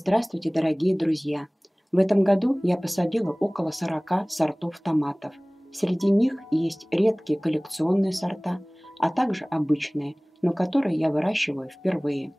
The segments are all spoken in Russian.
Здравствуйте, дорогие друзья! В этом году я посадила около 40 сортов томатов. Среди них есть редкие коллекционные сорта, а также обычные, но которые я выращиваю впервые.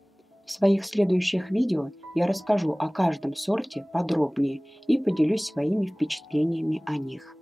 В своих следующих видео я расскажу о каждом сорте подробнее и поделюсь своими впечатлениями о них.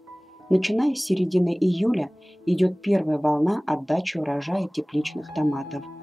Начиная с середины июля идет первая волна отдачи урожая тепличных томатов –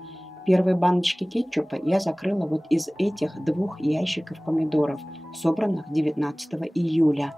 Первые баночки кетчупа я закрыла вот из этих двух ящиков помидоров, собранных 19 июля.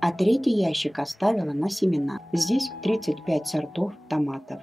А третий ящик оставила на семена. Здесь 35 сортов томатов.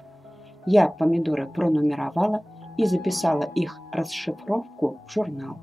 Я помидоры пронумеровала и записала их расшифровку в журнал.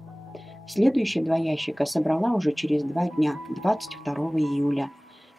Следующие два ящика собрала уже через два дня, 22 июля.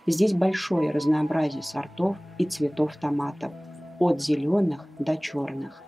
Здесь большое разнообразие сортов и цветов томатов, от зеленых до черных.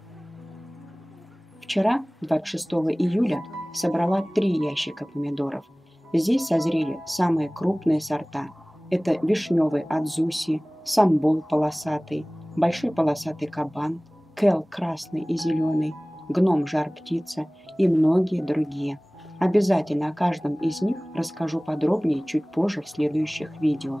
Вчера, 26 июля, собрала три ящика помидоров. Здесь созрели самые крупные сорта. Это вишневый Адзуси, самбол полосатый, большой полосатый кабан, кел красный и зеленый, гном жар-птица и многие другие. Обязательно о каждом из них расскажу подробнее чуть позже в следующих видео.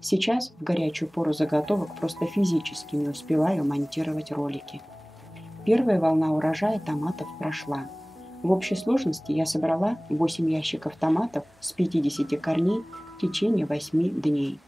Сейчас в горячую пору заготовок просто физически не успеваю монтировать ролики. Первая волна урожая томатов прошла. В общей сложности я собрала 8 ящиков томатов с 50 корней в течение 8 дней.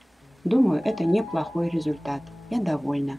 Думаю, это неплохой результат. Я довольна.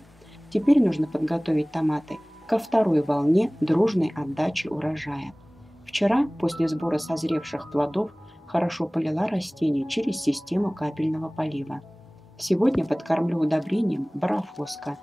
Теперь нужно подготовить томаты ко второй волне дружной отдачи урожая. Вчера, после сбора созревших плодов, хорошо полила растения через систему капельного полива. Сегодня подкормлю удобрением барафоска,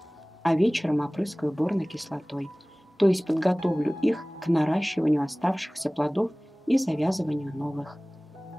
а вечером опрыскаю борной кислотой – то есть подготовлю их к наращиванию оставшихся плодов и завязыванию новых.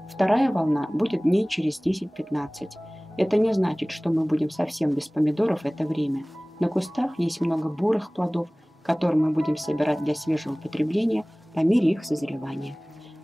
Вторая волна будет дней через 10-15. Это не значит, что мы будем совсем без помидоров это время. На кустах есть много бурых плодов, которые мы будем собирать для свежего потребления по мере их созревания.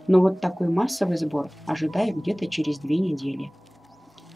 Но вот такой массовый сбор ожидаю где-то через две недели.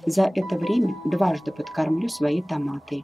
За это время дважды подкормлю свои томаты.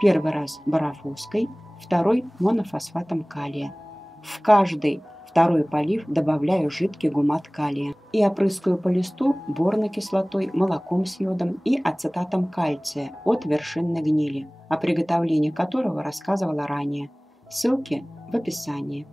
Первый раз барафоской, второй монофосфатом калия. В каждый второй полив добавляю жидкий гумат калия и опрыскаю по листу борной кислотой, молоком с йодом и ацетатом кальция от вершинной гнили, о приготовлении которого рассказывала ранее. Ссылки в описании.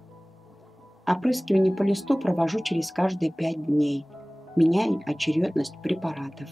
Опрыскивание по листу провожу через каждые 5 дней, меняя очередность препаратов.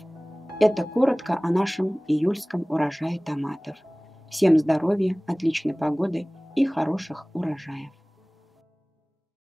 Это коротко о нашем июльском урожае томатов. Всем здоровья, отличной погоды и хороших урожаев.